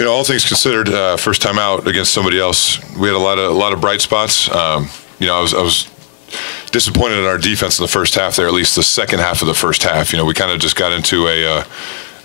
You know, all things considered, uh, first time out against somebody else, we had a lot of a lot of bright spots. Um, you know, I was I was disappointed in our defense in the first half there, at least the second half of the first half. You know, we kind of just got into a, uh,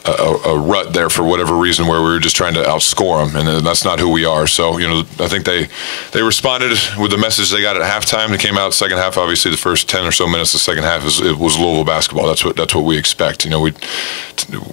a, a, rut there for whatever reason where we were just trying to outscore them, and that's not who we are. So, you know, I think they they responded with the message they got at halftime. They came out second half. Obviously, the first ten or so minutes of the second half was, it was Louisville basketball. That's what that's what we expect. You know, we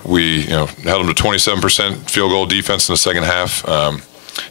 we you know held them to 27% field goal defense in the second half. Um,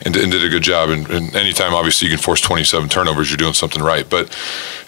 and, and, did a good job. And, and anytime, obviously, you can force 27 turnovers, you're doing something right. But,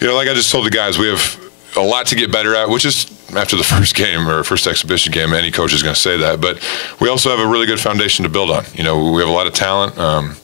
you know, like I just told the guys, we have a lot to get better at, which is after the first game or first exhibition game. Any coach is going to say that. But we also have a really good foundation to build on. You know, we have a lot of talent. Um,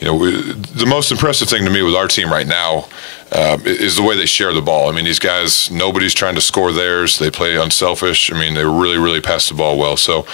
you know, we, the most impressive thing to me with our team right now uh, is the way they share the ball. I mean, these guys, nobody's trying to score theirs. They play unselfish. I mean, they really, really pass the ball well. So,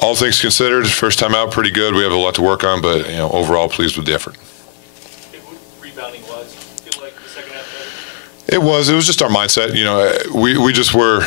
all things considered, first time out, pretty good. We have a lot to work on, but you know, overall, pleased with the effort. Rebounding was, feel like the second half. It was. It was just our mindset. You know, we we just were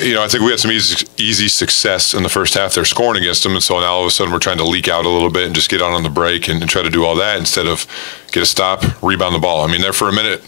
you know, I think we had some easy, easy success in the first half. They're scoring against them, and so now all of a sudden we're trying to leak out a little bit and just get out on the break and, and try to do all that instead of get a stop, rebound the ball. I mean, there for a minute,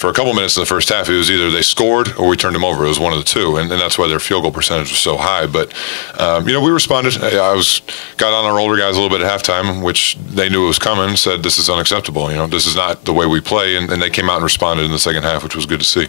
for a couple minutes in the first half, it was either they scored or we turned them over. It was one of the two, and, and that's why their field goal percentage was so high. But um, you know, we responded. I was got on our older guys a little bit at halftime, which they knew it was coming. Said this is unacceptable. You know, this is not the way we play, and, and they came out and responded in the second half, which was good to see.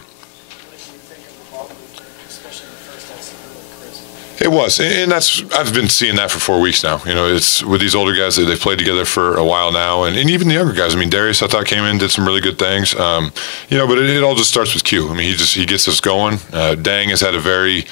It was, and that's I've been seeing that for four weeks now. You know, it's with these older guys that they've played together for a while now, and, and even the younger guys. I mean, Darius I thought came in did some really good things. Um, you know, but it, it, all just starts with Q. I mean, he just he gets us going. Uh, Deng has had a very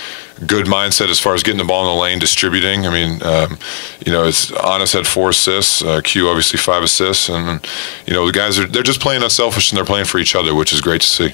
good mindset as far as getting the ball in the lane, distributing. I mean, um, you know, it's Anas had four assists, uh, Q obviously five assists, and you know the guys are they're just playing unselfish and they're playing for each other, which is great to see.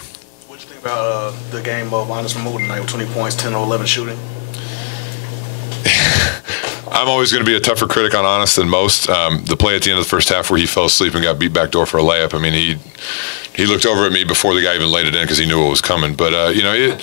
What do you think about uh, the game of Anas Mahmoud tonight with 20 points, 10 or 11 shooting? I'm always going to be a tougher critic on Anas than most. Um, the play at the end of the first half where he fell asleep and got beat back door for a layup. I mean, he he looked over at me before the guy even laid it in because he knew what was coming. But uh, you know, it,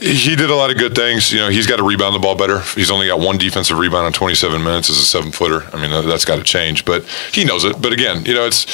he did a lot of good things. You know, he's got to rebound the ball better. He's only got one defensive rebound in 27 minutes as a seven footer. I mean, that's got to change. But he knows it. But again, you know, it's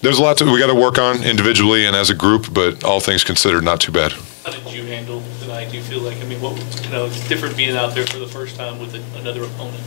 there's a lot to, we got to work on individually and as a group. But all things considered, not too bad. How did you handle tonight? Do you feel like I mean, what you know, it's different being out there for the first time with another opponent.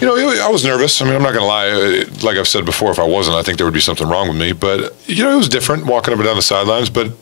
You know, I was nervous. I mean, I'm not going to lie. Uh, like I've said before, if I wasn't, I think there would be something wrong with me. But you know, it was different walking up and down the sidelines. But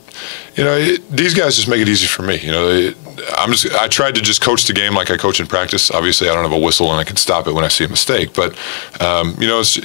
you know, it, these guys just make it easy for me. You know, it, I'm just I tried to just coach the game like I coach in practice. Obviously, I don't have a whistle and I can stop it when I see a mistake. But um, you know, it's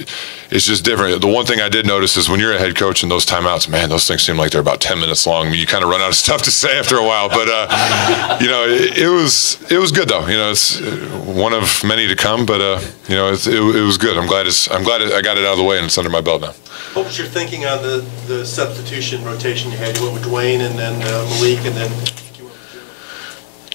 it's just different. The one thing I did notice is when you're a head coach and those timeouts, man, those things seem like they're about 10 minutes long. You kind of run out of stuff to say after a while. But uh, you know, it, it, was it was good though. You know, it's one of many to come. But uh, you know, it, it, was good. I'm glad it's I'm glad I got it out of the way and it's under my belt now. What was your thinking on the the substitution rotation you had? With Dwayne and then uh, Malik and then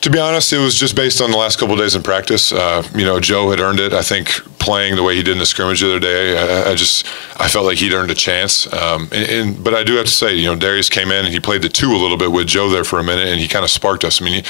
to be honest, it was just based on the last couple days in practice. Uh, you know, Joe had earned it. I think playing the way he did in the scrimmage the other day, I, I just I felt like he'd earned a chance. Um, and, and, but I do have to say, you know, Darius came in and he played the two a little bit with Joe there for a minute, and he kind of sparked us. I mean, he,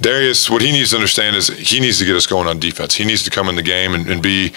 Darius, what he needs to understand is he needs to get us going on defense. He needs to come in the game and, and be,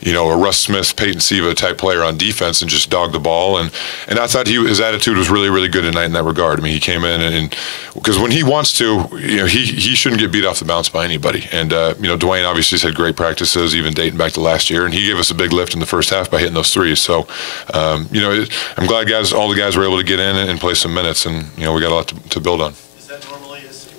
you know, a Russ Smith, Peyton Siva type player on defense and just dog the ball. And and I thought he his attitude was really really good tonight in that regard. I mean, he came in and because when he wants to, you know, he he shouldn't get beat off the bounce by anybody. And uh, you know, Dwayne obviously has had great practices, even dating back to last year, and he gave us a big lift in the first half by hitting those threes. So, um, you know, I'm glad guys, all the guys were able to get in and play some minutes, and you know, we got a lot to, to build on. Is that normally his,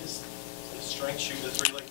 his, his strength the three like that?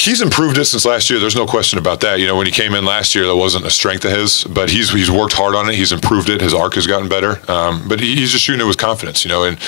He's improved it since last year. There's no question about that. You know, when he came in last year, that wasn't a strength of his, but he's he's worked hard on it. He's improved it. His arc has gotten better. Um, but he's just shooting it with confidence. You know, and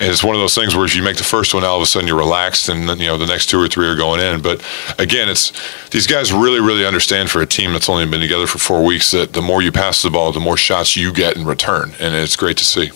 and it's one of those things where if you make the first one, all of a sudden you're relaxed, and then, you know the next two or three are going in. But again, it's these guys really, really understand for a team that's only been together for four weeks that the more you pass the ball, the more shots you get in return, and it's great to see.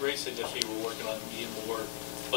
Ray said that you were working on being more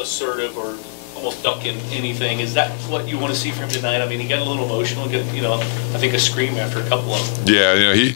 assertive or almost ducking anything. Is that what you want to see from him tonight? I mean, he got a little emotional, get, you know, I think a scream after a couple of them. Yeah, you know, he,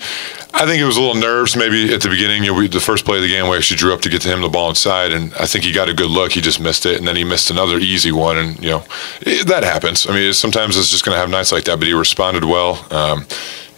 I think it was a little nerves maybe at the beginning. You know, we, the first play of the game, we actually drew up to get to him the ball inside, and I think he got a good look. He just missed it, and then he missed another easy one, and you know, it, that happens. I mean, sometimes it's just going to have nights like that, but he responded well. Um,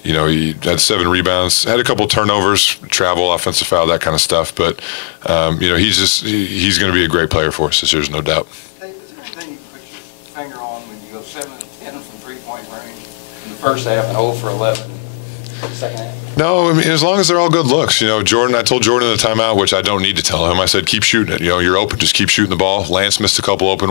you know, he had seven rebounds, had a couple turnovers, travel, offensive foul, that kind of stuff. But um, you know, he's just he, he's going to be a great player for us. There's no doubt. Dave, is there anything you can put your finger on when you go seven and 10 from three-point range in the first half and 0 for 11 in the second half? No, I mean, as long as they're all good looks. You know, Jordan, I told Jordan in the timeout, which I don't need to tell him, I said, keep shooting it. You know, you're open, just keep shooting the ball. Lance missed a couple open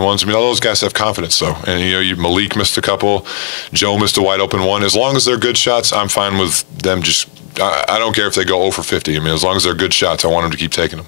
ones. I mean, all those guys have confidence, though. And, you know, you, Malik missed a couple. Joe missed a wide open one. As long as they're good shots, I'm fine with them just, I, I don't care if they go 0 for 50. I mean, as long as they're good shots, I want them to keep taking them.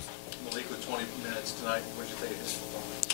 Malik with 20 minutes tonight, what'd you think of his performance?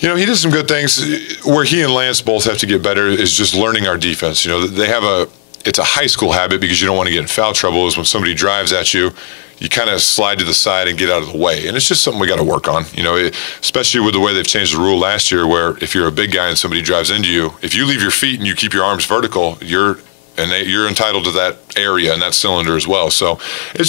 You know, he did some good things. Where he and Lance both have to get better is just learning our defense. You know, they have a it's a high school habit because you don't want to get in foul trouble. Is when somebody drives at you, you kind of slide to the side and get out of the way, and it's just something we got to work on. You know, especially with the way they've changed the rule last year, where if you're a big guy and somebody drives into you, if you leave your feet and you keep your arms vertical, you're and they, you're entitled to that area and that cylinder as well. So it's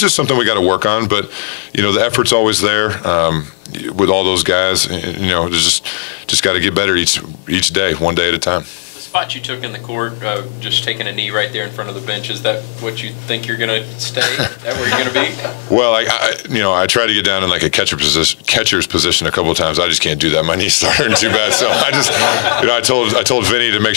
just something we got to work on. But you know, the effort's always there um, with all those guys. You know, just just got to get better each each day, one day at a time. Spot you took in the court, uh, just taking a knee right there in front of the bench, is that what you think you're going to stay? That where you're going to be? Well, I, I, you know, I try to get down in like a catcher position, catcher's position a couple of times. I just can't do that. My knees hurting too bad. So I just, you know, I told I told Vinny to make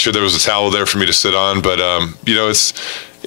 sure there was a towel there for me to sit on. But um, you know, it's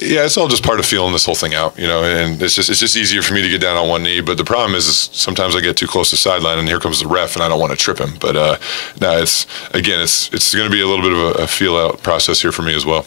yeah, it's all just part of feeling this whole thing out, you know. And it's just it's just easier for me to get down on one knee. But the problem is, is sometimes I get too close to the sideline, and here comes the ref, and I don't want to trip him. But uh, no, it's again, it's it's going to be a little bit of a, a feel out process here for me as well.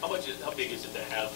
How much, is- how big is it to have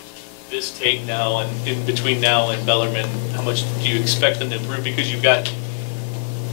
this take now and in between now and Bellarmine? How much do you expect them to improve? Because you've got,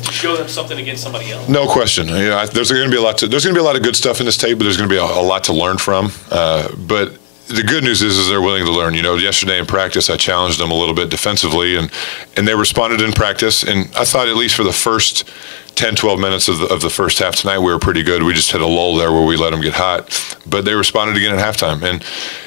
to show them something against somebody else. No question. You know, I- there's going to be a lot. To, there's going to be a lot of good stuff in this tape, but there's going to be a, a lot to learn from. Uh, but the good news is, is they're willing to learn. You know, yesterday in practice, I challenged them a little bit defensively, and and they responded in practice. And I thought at least for the first 10, 12 minutes of the, of the first half tonight, we were pretty good. We just had a lull there where we let them get hot, but they responded again at halftime. And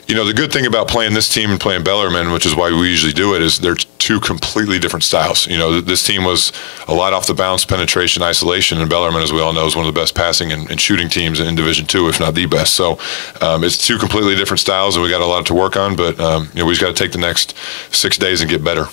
you know, the good thing about playing this team and playing Bellarmine, which is why we usually do it, is they're two completely different styles. You know, this team was a lot off the bounce, penetration, isolation, and Bellarmine, as we all know, is one of the best passing and, and shooting teams in Division Two, if not the best. So um, it's two completely different styles, and we got a lot to work on. But um, you know, we just got to take the next six days and get better.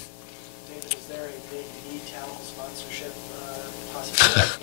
David, is there a big e-towel sponsorship uh, possibility?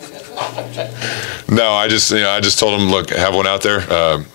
No, I just you know I just told him, look, have one out there. Um,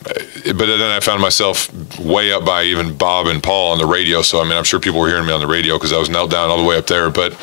but then I found myself way up by even Bob and Paul on the radio. So I mean, I'm sure people were hearing me on the radio because I was knelt down all the way up there. But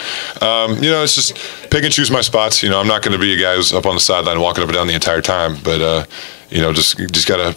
um, you know, it's just pick and choose my spots. You know, I'm not going to be a guy who's up on the sideline walking up and down the entire time. But uh, you know, just just gotta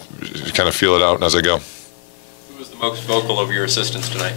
kind of feel it out as I go. Who was the most vocal of your assistants tonight?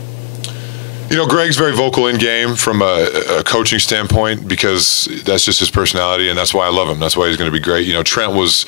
You know, Greg's very vocal in game from a, a, coaching standpoint because that's just his personality, and that's why I love him. That's why he's going to be great. You know, Trent was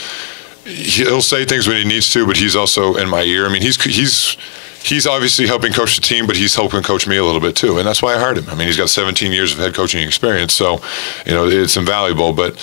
he'll say things when he needs to, but he's also in my ear. I mean, he's he's he's obviously helping coach the team, but he's helping coach me a little bit too, and that's why I hired him. I mean, he's got 17 years of head coaching experience, so you know it's invaluable. But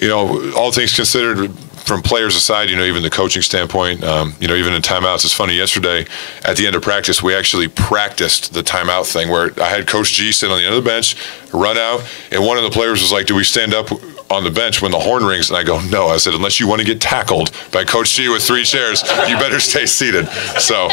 you know, all things considered, from players aside, you know, even the coaching standpoint, um, you know, even in timeouts, it's funny. Yesterday, at the end of practice, we actually practiced the timeout thing where I had Coach G sit on the end of the bench, run out, and one of the players was like, "Do we stand up?" On the bench when the horn rings and I go, no. I said, unless you want to get tackled by Coach G with three chairs, you better stay seated. So.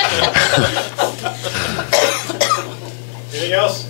Anything else?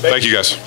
Thank you guys.